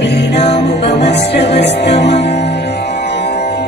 वीनामुपम श्रवस्तम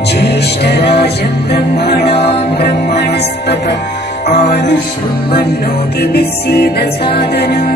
ज्येष्ठराजम्ब्रह्मणाम् ब्रह्मणस्तोति निसीदसाधनम्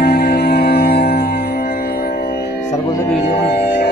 വീഡിയോകളാണ്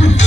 Thank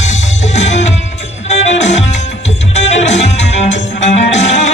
you.